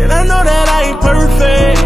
And I know that I ain't perfect,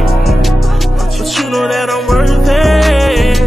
but you know that I'm worth it.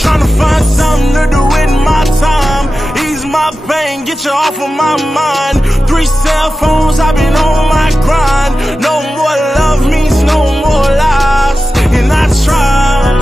Tryna find something to do with my time. Ease my pain, get you off of my mind. Three cell phones, I've been on my grind. No more love means no more lies. And I tried,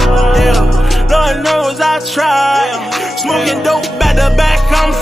yeah. Lord knows I tried. Smoking dope back to back, I'm